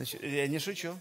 Значит, я не шучу.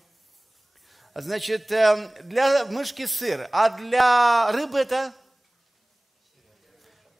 Значит, эм, для мышки сыр, а для рыбы это?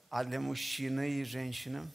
А для мужчины и женщины?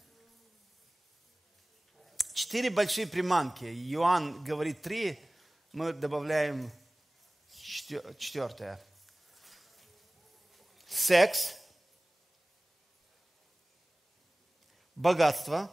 Четыре большие приманки. Иоанн говорит три, мы добавляем четвертое. Секс, богатство.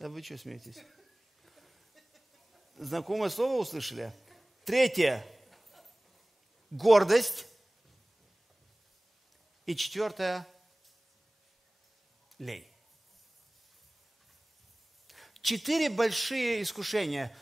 А вы что смеетесь? Знакомое слово услышали? Третье. Гордость. И четвертое. Лень. Четыре большие искушения.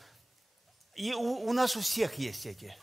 И у, у нас у всех есть эти.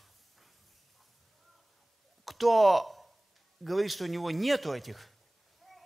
Кто говорит, что у него нету этих,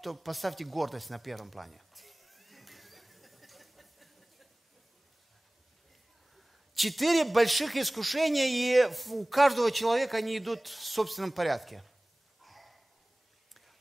то поставьте гордость на первом плане. Четыре больших искушения, и у каждого человека они идут в собственном порядке.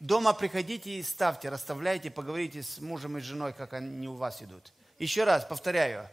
Дома приходите и ставьте, расставляйте, поговорите с мужем и женой, как они у вас идут. Еще раз, повторяю.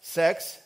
Секс,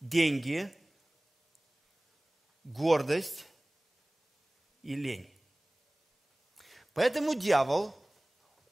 деньги, гордость и лень. Поэтому дьявол,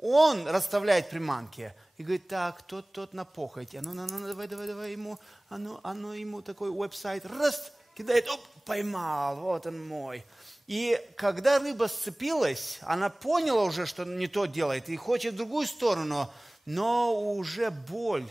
он расставляет приманки – и говорит, так, тот, тот на похоть, а ну, ну, давай, давай, давай ему, а ну ему такой веб-сайт, раз, кидает, оп, поймал, вот он мой. И когда рыба сцепилась, она поняла уже, что не то делает, и хочет в другую сторону, но уже боль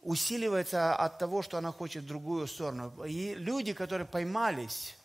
усиливается от того, что она хочет в другую сторону. И люди, которые поймались,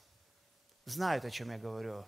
знают, о чем я говорю.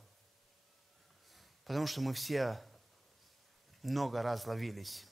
Потому что мы все много раз ловились.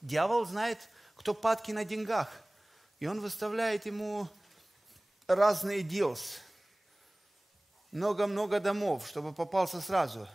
Дьявол знает, кто падки на деньгах. И он выставляет ему разные deals. Много-много домов, чтобы попался сразу.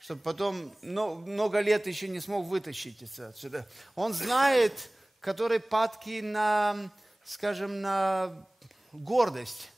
Чтобы потом много лет еще не смог вытащить отсюда. Он знает, которые падки на, скажем, на гордость.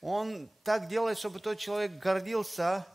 Он так делает, чтобы тот человек гордился,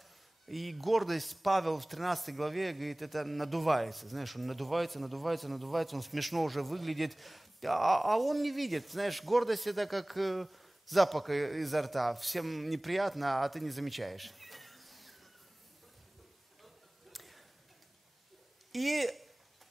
и гордость Павел в 13 главе говорит, это надувается. Знаешь, он надувается, надувается, надувается, он смешно уже выглядит. А, а он не видит. Знаешь, гордость это как э, запах изо рта. Всем неприятно, а ты не замечаешь. И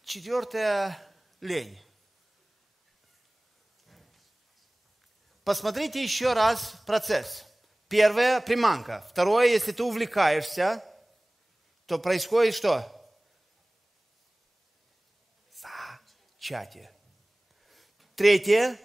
четвертое – лень. Посмотрите еще раз процесс. Первое – приманка. Второе, если ты увлекаешься, то происходит что? Зачатие. Третье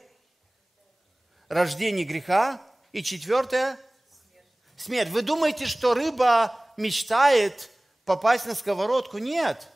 – рождение греха. И четвертое – смерть. Вы думаете, что рыба мечтает попасть на сковородку? Нет.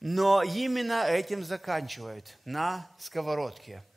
Но именно этим заканчивает на сковородке –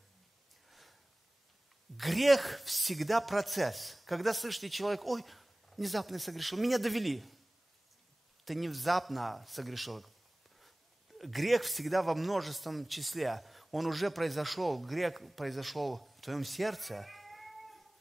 Грех всегда процесс. Когда слышите человек, ой, внезапно согрешил, меня довели. Ты не внезапно согрешил. Грех всегда во множественном числе. Он уже произошел, грех произошел в твоем сердце,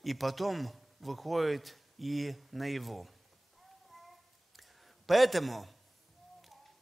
и потом выходит и на его. Поэтому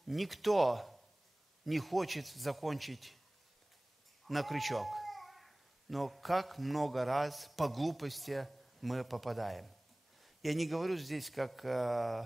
никто не хочет закончить на крючок но как много раз по глупости мы попадаем. Я не говорю здесь как э,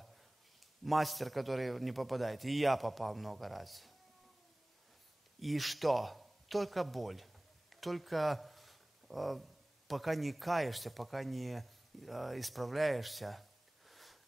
мастер, который не попадает. И я попал много раз. И что? Только боль. Только э, пока не каешься, пока не э, исправляешься,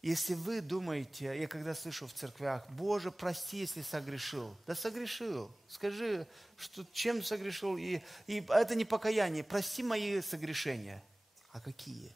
если вы думаете, я когда слышу в церквях, Боже, прости, если согрешил. Да согрешил. Скажи, что, чем согрешил. И, и это не покаяние. Прости мои согрешения. А какие?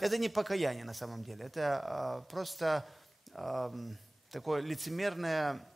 Это не покаяние на самом деле. Это а, просто а, такая лицемерная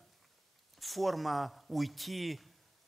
форма уйти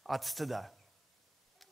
от стыда.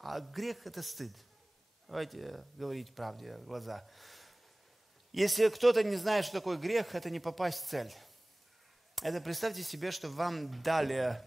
А грех – это стыд. Давайте говорить правде в глаза. Если кто-то не знает, что такое грех, это не попасть в цель. Это представьте себе, что вам дали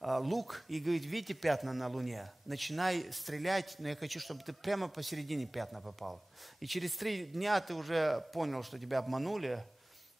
а, лук и говорит, видите пятна на луне, начинай стрелять, но я хочу, чтобы ты прямо посередине пятна попал. И через три дня ты уже понял, что тебя обманули,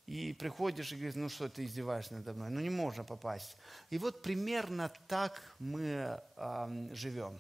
и приходишь и говоришь, ну что ты издеваешься надо мной, ну не можно попасть. И вот примерно так мы э, живем.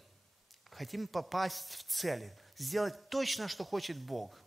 Хотим попасть в цели, сделать точно, что хочет Бог.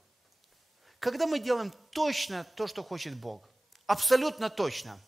Когда мы делаем точно то, что хочет Бог, абсолютно точно,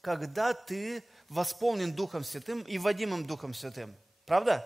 когда ты восполнен Духом Святым и водимым Духом Святым. Правда?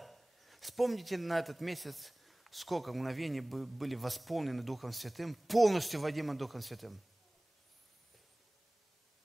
Вспомните на этот месяц, сколько мгновений были восполнены Духом Святым, полностью водимы Духом Святым.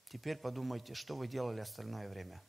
Теперь подумайте, что вы делали остальное время.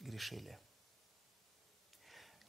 Грешили.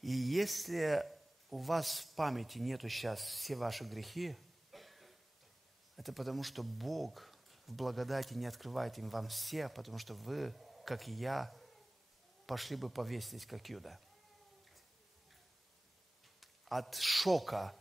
И если у вас в памяти нету сейчас все ваши грехи, это потому, что Бог в благодати не открывает им вам все, потому что вы, как и я, пошли бы повесить, как Юда. От шока,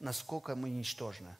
насколько мы ничтожны.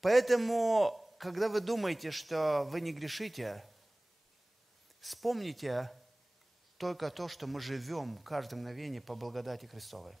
Поэтому, когда вы думаете, что вы не грешите, вспомните только то, что мы живем каждое мгновение по благодати Христовой.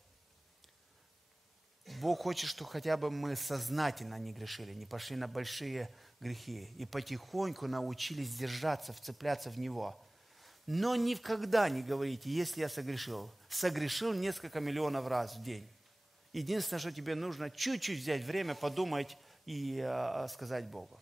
Бог хочет, чтобы хотя бы мы сознательно не грешили, не пошли на большие грехи и потихоньку научились держаться, вцепляться в Него. Но никогда не говорите, если я согрешил. Согрешил несколько миллионов раз в день. Единственное, что тебе нужно, чуть-чуть взять время, подумать и э, сказать Богу.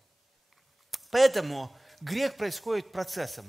Поэтому грех происходит процессом.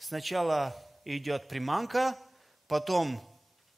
Сначала идет приманка, потом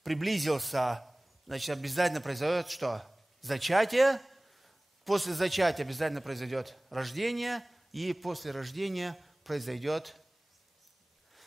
приблизился значит, обязательно произойдет что? Зачатие. После зачатия обязательно произойдет рождение. И после рождения произойдет...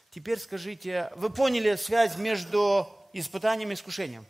Теперь скажите, вы поняли связь между испытанием и искушением?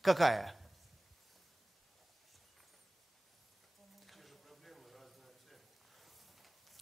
Какая?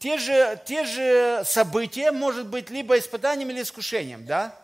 Те же, те же события может быть либо испытанием или искушением, да?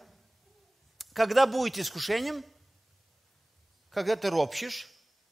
Когда будет искушением – когда ты ропщешь,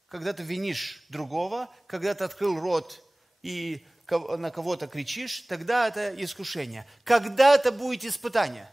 когда ты винишь другого, когда ты открыл рот и на кого-то кричишь, тогда это искушение. Когда это будет испытание?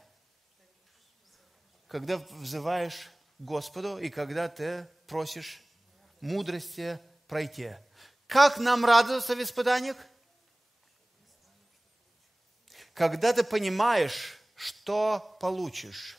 Когда взываешь Господу и когда ты просишь мудрости пройти. Как нам радоваться в испытаниях? Когда ты понимаешь, что получишь.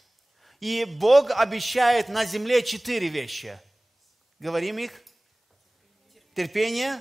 И Бог обещает на земле четыре вещи. Говорим их. Терпение,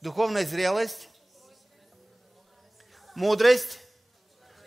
духовная зрелость, мудрость,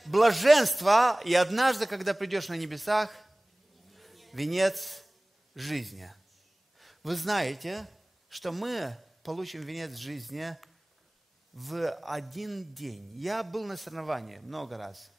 блаженство, и однажды, когда придешь на небесах, венец жизни. Вы знаете, что мы получим венец жизни в один день. Я был на соревновании много раз.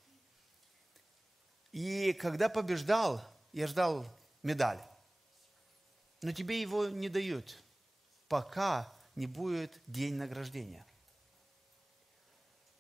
И когда побеждал, я ждал медаль. Но тебе его не дают, пока не будет день награждения.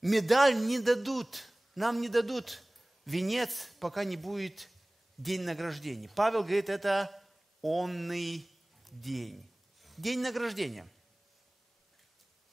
Медаль не дадут, нам не дадут венец, пока не будет день награждения. Павел говорит, это онный день. День награждения.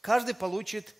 Каждый получит,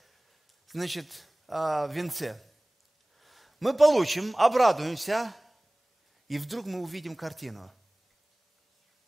значит, а, венце мы получим, обрадуемся, и вдруг мы увидим картину.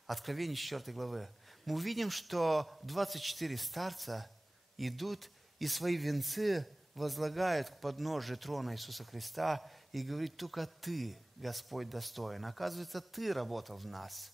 Откровение 4 главы. Мы увидим, что 24 старца идут и свои венцы возлагают к подножию трона Иисуса Христа и говорит, только Ты, Господь, достоин. Оказывается, Ты работал в нас.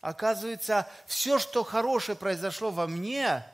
Оказывается, все, что хорошее произошло во мне,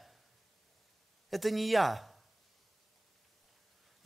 это не я,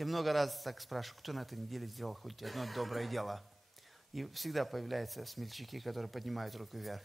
я много раз так спрашиваю, кто на этой неделе сделал хоть одно доброе дело. И всегда появляются смельчаки, которые поднимают руку вверх.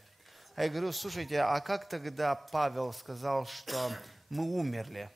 А я говорю, слушайте, а как тогда Павел сказал, что мы умерли?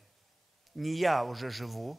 Не я уже живу.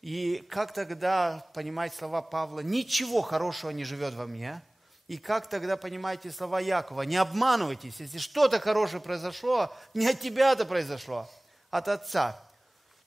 И как тогда понимать слова Павла? Ничего хорошего не живет во мне. И как тогда понимаете слова Якова? Не обманывайтесь, если что-то хорошее произошло, не от тебя это произошло, от Отца.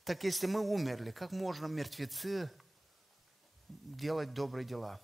Так если мы умерли, как можно мертвецы делать добрые дела?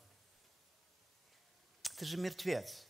Ты же мертвец.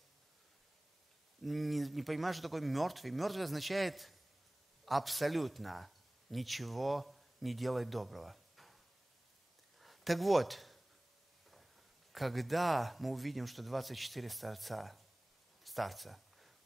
Не, не понимаешь, что такое мертвый? Мертвый означает абсолютно ничего не делать доброго. Так вот, когда мы увидим, что 24 старца, старца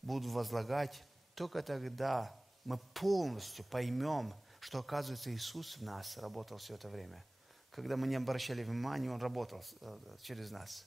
будут возлагать только тогда мы полностью поймем, что, оказывается, Иисус в нас работал все это время. Когда мы не обращали внимания, Он работал э, через нас.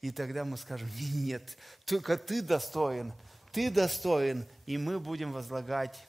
И тогда мы скажем, нет, только Ты достоин, Ты достоин, и мы будем возлагать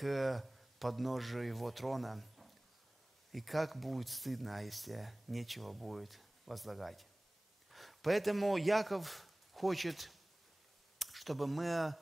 к подножию Его трона. И как будет стыдно, если нечего будет возлагать. Поэтому Яков хочет, чтобы мы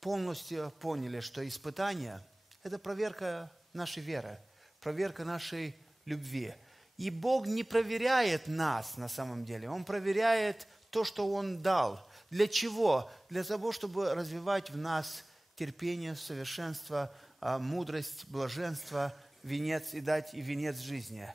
полностью поняли, что испытание – это проверка нашей веры, проверка нашей любви. И Бог не проверяет нас на самом деле, Он проверяет то, что Он дал. Для чего? Для того, чтобы развивать в нас терпение, совершенство, а, мудрость, блаженство, венец и дать и венец жизни.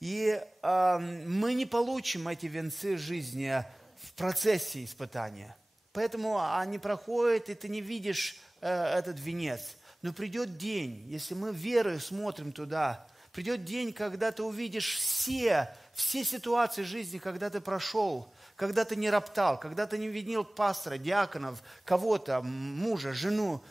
И э, мы не получим эти венцы жизни в процессе испытания. Поэтому они проходят, и ты не видишь э, этот венец. Но придет день, если мы верой смотрим туда, придет день, когда ты увидишь все, все ситуации жизни, когда ты прошел, когда ты не роптал, когда ты не винил пастора, диаконов, кого-то, мужа, жену,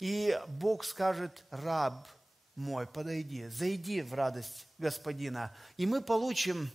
и Бог скажет, раб мой, подойди, зайди в радость Господина, и мы получим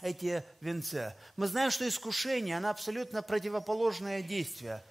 эти венцы. Мы знаем, что искушение, оно абсолютно противоположное действие.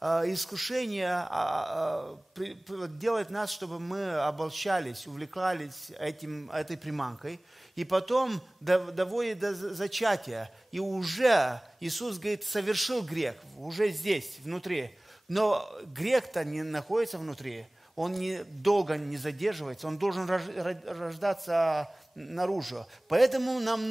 А, искушение а, а, делает нас, чтобы мы оболчались, увлекались этим, этой приманкой, и потом доводит до зачатия. И уже Иисус говорит, совершил грех, уже здесь, внутри. Но грех-то не находится внутри, он не, долго не задерживается, он должен рождаться наружу. Поэтому нам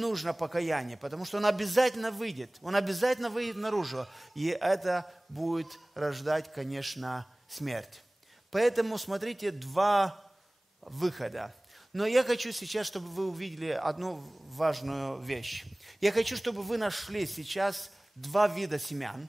нужно покаяние, потому что он обязательно выйдет, он обязательно выйдет наружу, и это будет рождать, конечно, смерть. Поэтому смотрите, два выхода. Но я хочу сейчас, чтобы вы увидели одну важную вещь. Я хочу, чтобы вы нашли сейчас два вида семян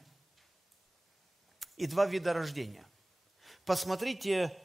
и два вида рождения. Посмотрите,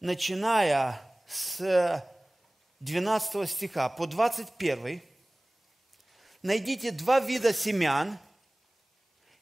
начиная с 12 стиха по 21, найдите два вида семян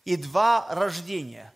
и два рождения.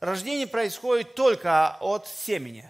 Рождение происходит только от семени.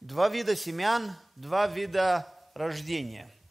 Два вида семян, два вида рождения –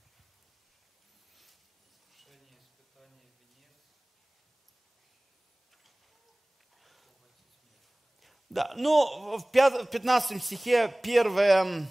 Да, ну, в 15 стихе первое,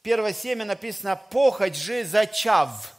первое семя написано «похоть же зачав».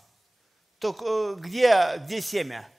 То э, где, где семя?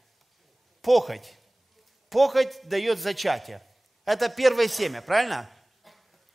Похоть. Похоть дает зачатие. Это первое семя, правильно?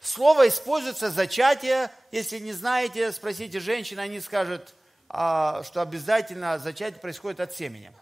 Слово используется зачатие. Если не знаете, спросите женщин, они скажут, а, что обязательно зачатие происходит от семени.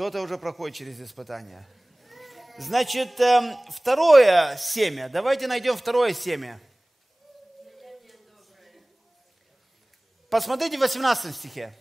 Кто-то уже проходит через испытания. Значит, эм, второе семя. Давайте найдем второе семя. Посмотрите в 18 стихе.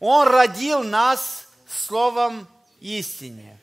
Он родил нас словом истине.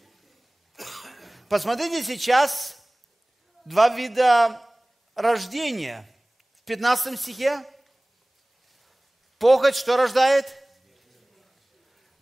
Посмотрите сейчас два вида рождения. В 15 стихе похоть что рождает?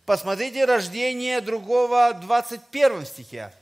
Посмотрите рождение другого в 21 стихе.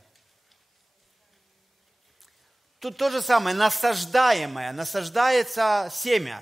Тут то же самое, насаждаемое, насаждается семя.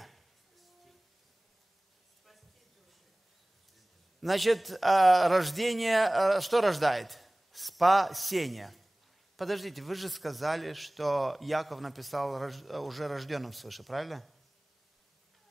Значит, а, рождение, а, что рождает? Спасение. Подождите, вы же сказали, что Яков написал уже рожденным свыше, правильно?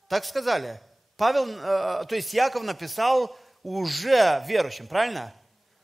Так сказали. Павел, а, то есть Яков написал уже верующим, правильно?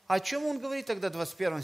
О чем он говорит тогда в 21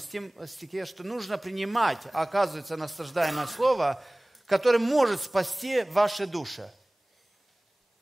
стихе, что нужно принимать, оказывается, наслаждаемое слово, которое может спасти ваши души.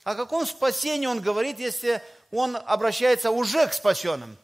О каком спасении он говорит, если он обращается уже к спасенным?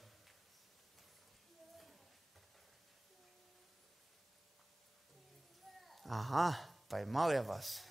Ага, поймал я вас.